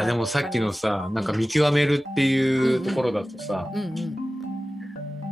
やでもさっきのさなんか見極めるっていうところだとさ、うんうん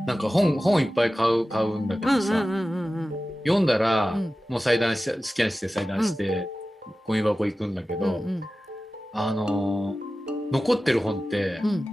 なんか本本いっぱい買う買うんだけどさ、うんうんうんうん読んだら、うん。もう裁断しスキャンして裁断して、ゴミ箱行くんだけど、うんうん。あのー残ってる本って、うん。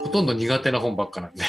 ほとんど苦手な本ばっかなんで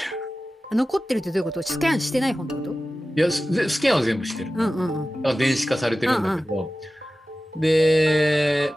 残ってるってどういうこと？スキャンしてない本ってこと？いやススキャンは全部してる、うんうんうん。だから電子化されてるんだけど、で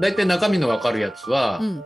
大体中身の分かるやつはうん。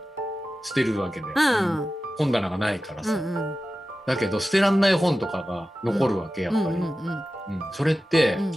捨てるわけで、うん。本棚がないからうさ、んうん。だけど捨てらんない本とかが残るわけ、やっぱり、うんうんうんそれって、うん。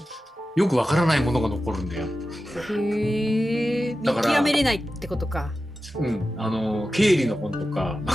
よくわからないものが残るんだよ。へえ。見だから極めれないってことか。うん、あの経理の本とか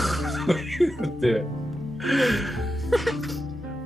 そういうのって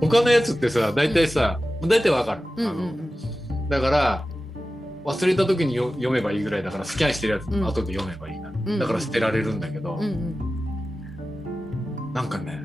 他のやつってさ大体さ、大体わかる、うんうんだから忘れた時によ読めばいいぐらいだからスキャンしてるやつうん。後で読めばいいな、ん。だから捨てられるんだけど、うん。うんなんかね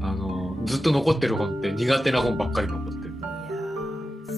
あのずっと残ってる本って苦手な本ばっかり残ってる。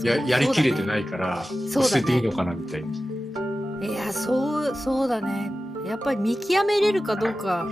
いやーややりきれていないから、捨てていいのかなみたいに。いやそうそうだね。やっぱり見極めれるかどうか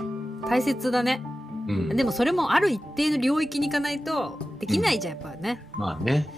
大切だね。うん、でもそれもある一定の領域に行かないとできないじゃんやっぱね、まあね。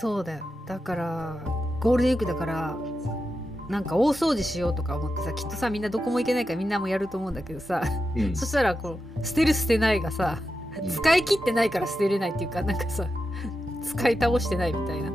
そうだよ。だからゴールデンウィークだからなんか大掃除しようとか思ってさきっとさみんなどこも行けないからみんなもやると思うんだけどさうん。そしたらこう捨てる捨てないがさうん。使い切ってないから捨てれないっていうかなんかさ使い倒してないみたいな。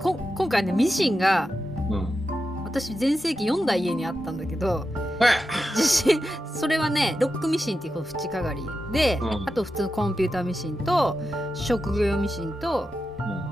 こ今回ねミシンがうん。私全盛期4台家にあったんだけどはい地震それはねロックミシンっていうこの縁かがりで、うん。あと普通のコンピューターミシンと職業用ミシンとうん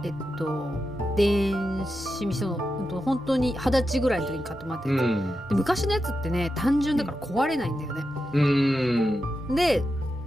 えっと電子ミシンの本当に二十歳ぐらいの時に買ってもらってて、うん。で昔のやつってね単純だから壊れないんだよね。うん。で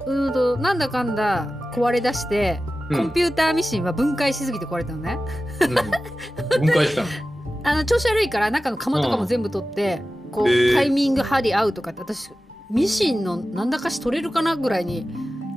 うーんとなんだかんだ壊れだして、うん。コンピューターミシンは分解しすぎて壊れたのね。うん。分解したの？あの調子悪いから中の釜とかも全部取って、こう、タイミング針合うとかって私ミシンのなんだかし取れるかなぐらいに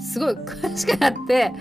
すごい詳しくなって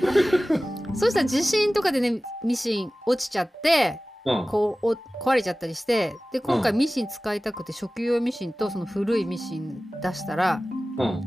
そしたら地震とかでねミシン落ちちゃってうん。こうお壊れちゃったりしてで今回うん。ミシン使いたくて初級用ミシンとその古いミシン出したらうん。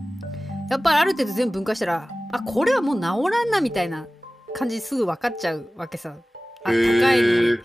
やっぱりある程度全部分解したらあこれはもう治らんなみたいな感じですぐ分かっちゃうわけさ。あ高いのに。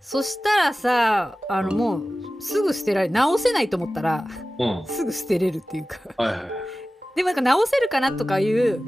そしたらさあのうんもうすぐ捨てられ直せないと思ったらうん。すぐ捨てれるっていうか。はいはいでもなんか直せるかなとかいう、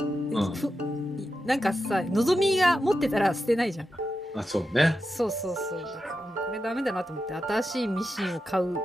なんかさ望みが持ってたら捨てないじゃん。あそうね。そうそうそう。だからこれダメだなと思って新しいミシンを買う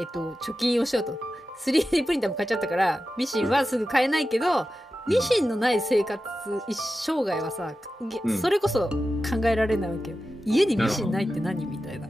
えっと貯金をしようと。3D プリンターも買っちゃったからミシンはすぐ買えないけど、ミシンのない生活一生涯はさ、げうん。それこそ考えられないわけよ。家にミシンないって何みたいな。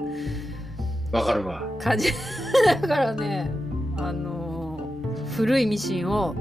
わかるわ。感じ。だからねあのー古いミシンを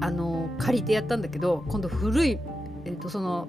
あのー借りてやったんだけど今度古いえっ、とその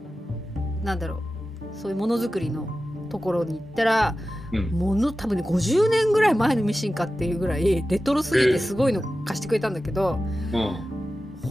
なんだろうそういうものづくりのところに行ったらうんもの多分ね50年ぐらい前のミシンかっていうぐらいレトロすぎてすごいの貸してくれたんだけど、うん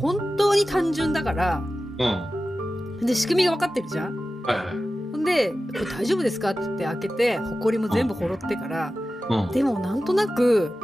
本当に単純だからうんで仕組みが分かってるじゃん。はいで「これ大丈夫ですか?」って言って開けてほこりも全部ほろってから、うんでもなんとなく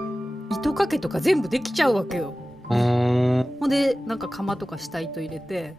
糸かけとか全部できちゃうわけよ。ほんでなんか釜とか下糸入れて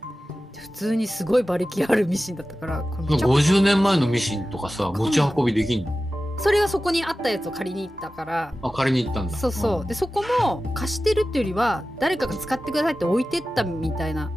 普通にすごい馬力あるミシンだったからこれめちゃ50年前のミシンとかさ持ち運びできんの？それはそこにあったやつを借りに行ったから。あ借りに行ったんだ。そうそう。でそこも貸してるっていうよりは誰かが使ってくださいって置いてったみたいな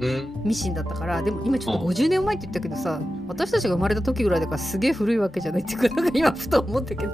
うん。ミシンだったからでも今ちょっとうん。50年前って言ったけどさ私たちが生まれた時ぐらいだからすげえ古いわけじゃないっていうかなんか今ふと思ったけど。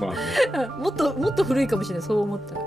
まあね。もっともっと古いかもしれない。そう思った。ら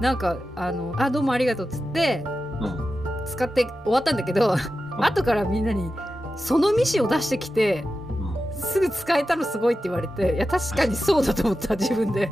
なんかあのあどうもありがとうっつってうん使って終わったんだけど後からみんなにそのミシンを出してきてうん。すぐ使えたのすごいって言われていや確かにそうだと思った自分で。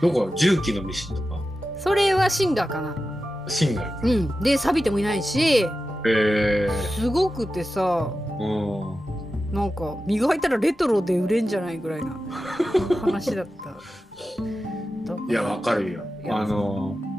どこ？重機のミシンとか？それはシンガーかな。シンガうん。で錆びてもいないしえすごくてさうん。なんか磨いたらレトロで売れんじゃないぐらいな話だった。いやわかるよ。あのう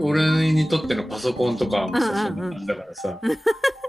俺にとってのパソコンとかもさうんうんうん。そんな感じだからさ。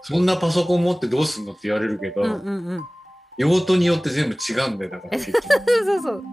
そんなパソコン持ってどうすんのって言われるけど、うんうんうん。用途によって全部違うんだよだから。そうそうそう。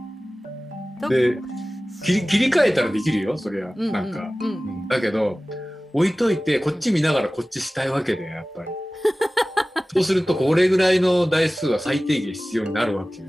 だで切り切り替えたらできるよそりゃ、うんうん。なんか、うん。うん。だけど置いといてこっち見ながらこっちしたいわけでやっぱり。そうするとこれぐらいの台数は最低限必要になるわけよ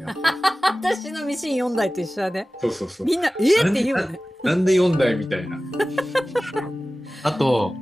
私のミシン4台と一緒だね。そうそうそう。みんな「えっ!」って言うよね。なんで4台みたいな。あと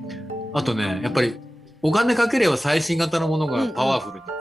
あとねやっぱりお金かければ最新型のものがパワフルにこ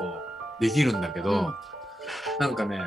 うできるんだけど、うん。なんかね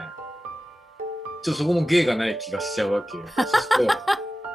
ちょっとそこも芸がない気がしちゃうわけよ。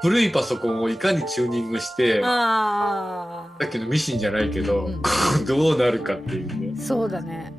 古いパソコンをいかにチューニングしてあさっきのミシンじゃないけど、うん。どうなるかっていうね。あそうだね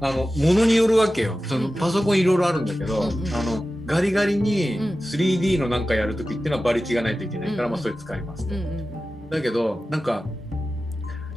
あのものによるわけよ。そのうん。パソコンいろいろあるんだけど、うんうん。あのガリガリにうん。3D のなんかやる時っていうのは馬力がないといけないから、うんうん。まあそれ使いますと、うんうんだけどなんか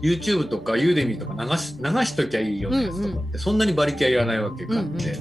YouTube とかユーデミとか流し流しときゃいいようなやつとかって、そんなに馬力はいらないわけうんうん買って、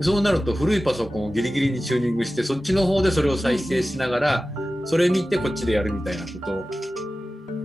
そうなると古いパソコンをギリギリにチューニングしてそっちの方でそれを再生しながら、それ見てこっちでやるみたいなこと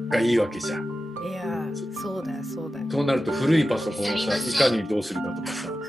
がいいわけじゃん。そうだよそうだよ。そうなると古いパソコンをさいかにどうするかとかさ。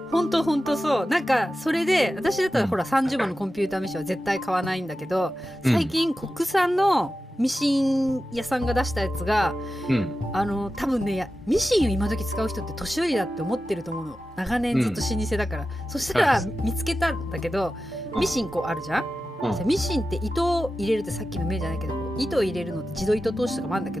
ほんとほんとそう。なんかそれで私だったらうん。ほら30万のコンピューターミシンは絶対買わないんだけどうん。最近国産のミシン屋さんが出したやつがうん。あの多分ねやミシンを今時使う人って年寄りだって思ってると思うの。長年ずっと老舗だから、そしたらはい見つけたんだけどミシンこうあるじゃん、うんミシンって糸を入れるってさっきの目じゃないけど糸を入れるのって自動糸通しとかもあるんだけ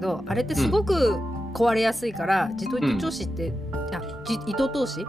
どあれってすごく壊れやすいから、自動糸通しって、あじ糸通し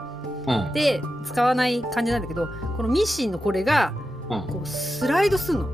うん。で使わない感じなんだけどこのミシンのこれがうん。こうスライドするの。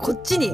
こっちに。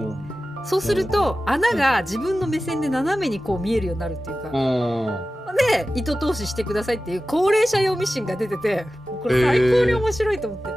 そうすると穴が自分の目線で斜めにこう見えるようになるっていうか。うん。で糸通ししてくださいっていう高齢者用ミシンが出ててこれ最高に面白いと思って、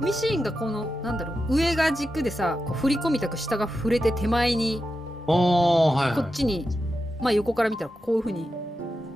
ミシンがこのなんだろう上が軸でさこう振り込みたく下が触れて手前にああはいはい。こっちに、まあ横から見たらこういうふうに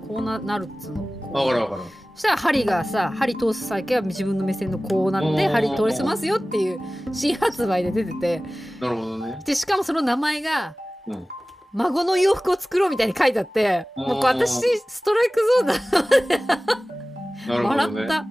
こうななるっつうのこうわかるわかる。そしたら針がさ針通す先は自分の目線のこうなって針通せますよっていう新発売で出ててなるほどね。でしかもその名前がうん。孫の洋服を作ろうみたいに書いてあってもう私ストライクゾーンだなるほどね。笑った。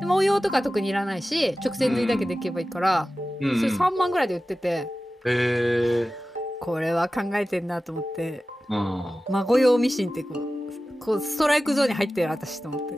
で模様とか特にいらないし直線縫いだけでいけばいいから、うんうん。それ3万ぐらいで売っててへえ。これは考えてんなと思ってうん。孫用ミシンってこうこうストライクゾーンに入ってる私と思って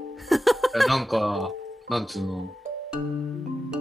えなんか、なんつうの？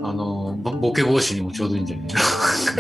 あの、ボボケ防止にもちょうどいいんじゃな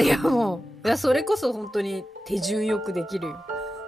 い？いやもういやそれこそ本当に手順よくできるよ、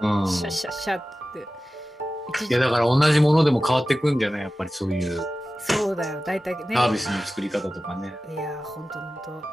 うん。シャッシャッシャッって一いやだから同じものでも変わってくんじゃない？やっぱりそういうそうだよ。大体ね。サービスの作り方とかね。いやほんとほんと